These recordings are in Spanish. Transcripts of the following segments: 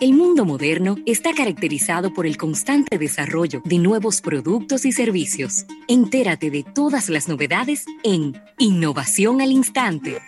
El mundo moderno está caracterizado por el constante desarrollo de nuevos productos y servicios. Entérate de todas las novedades en Innovación al Instante.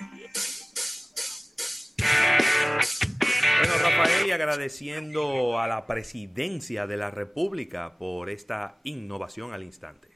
Bueno, Rafael, y agradeciendo a la presidencia de la República por esta innovación al instante.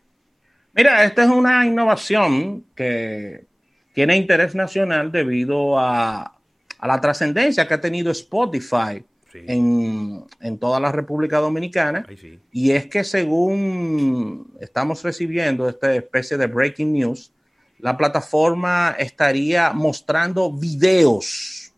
Mira, esta es una innovación que tiene interés nacional debido a, a la trascendencia que ha tenido Spotify en, toda la República Dominicana. Y es que según estamos recibiendo esta especie de breaking news, la plataforma estaría mostrando videos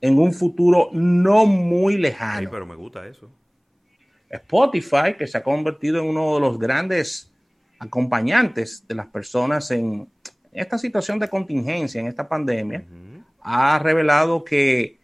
en un futuro no muy lejano. pero me gusta eso. Spotify, que se ha convertido en uno de los grandes acompañantes de las personas en esta situación de contingencia, en esta pandemia, ha revelado que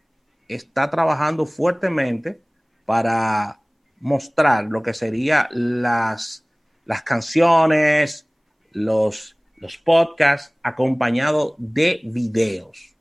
está trabajando fuertemente para mostrar lo que serían las, las canciones, los, los podcasts acompañados de videos.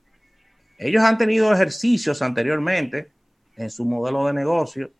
Ellos han tenido ejercicios anteriormente en su modelo de negocio,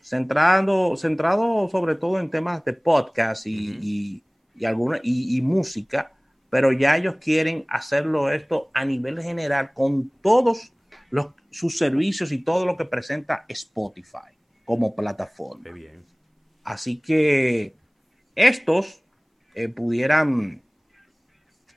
centrando, centrado sobre todo en temas de podcast y, y, alguna, y música, pero ya ellos quieren hacerlo esto a nivel general con todos los, sus servicios y todo lo que presenta Spotify como plataforma. bien. Así que estos eh, pudieran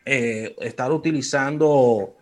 eh, estar utilizando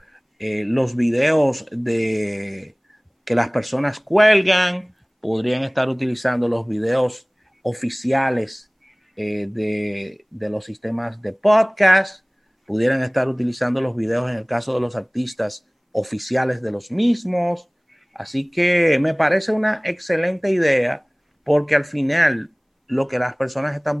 eh, los videos de que las personas cuelgan, podrían estar utilizando los videos oficiales de, de, los sistemas de podcast, pudieran estar utilizando los videos en el caso de los artistas oficiales de los mismos. Así que me parece una excelente idea porque al final lo que las personas están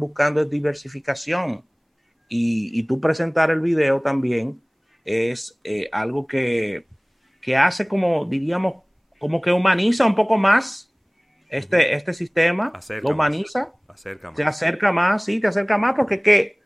buscando es diversificación. Y, tú presentar el video también es eh, algo que, hace como, diríamos, como que humaniza un poco más este, este sistema, lo humaniza, te acerca más, sí, te acerca más porque que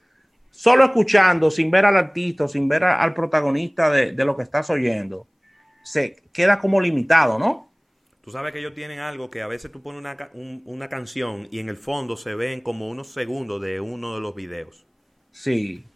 solo escuchando, sin ver al artista, sin ver al protagonista de, lo que estás oyendo, se queda como limitado, ¿no? Tú sabes que ellos tienen algo que a veces tú pones una, canción y en el fondo se ven como unos segundos de uno de los videos. Sí.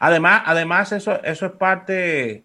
Además, además eso, eso es parte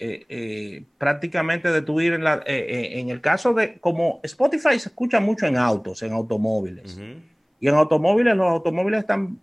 eh, eh, prácticamente de tu ir en, la, eh, en el caso de, como Spotify se escucha mucho en autos, en automóviles. Y en automóviles, los automóviles están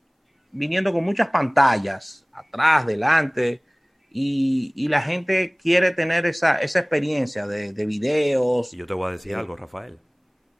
viniendo con muchas pantallas, atrás, delante, y, la gente quiere tener esa, experiencia de, videos. Y yo te voy a decir algo, Rafael.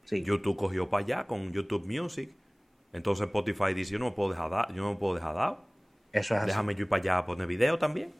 Sí. YouTube cogió para allá con YouTube Music. Entonces Spotify dice, yo no me puedo dejar, yo no me puedo dejar dado. Eso es Déjame yo ir para allá a poner video también.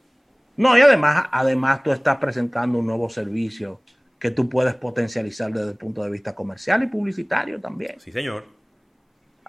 No, y además, además tú estás presentando un nuevo servicio que tú puedes potencializar desde el punto de vista comercial y publicitario también. Sí, señor.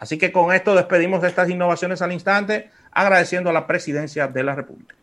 Así que con esto despedimos de estas innovaciones al instante, agradeciendo a la presidencia de la República.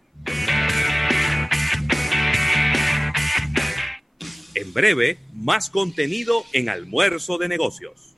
En breve, más contenido en Almuerzo de Negocios.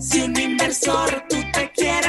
Si un inversor tú te quieres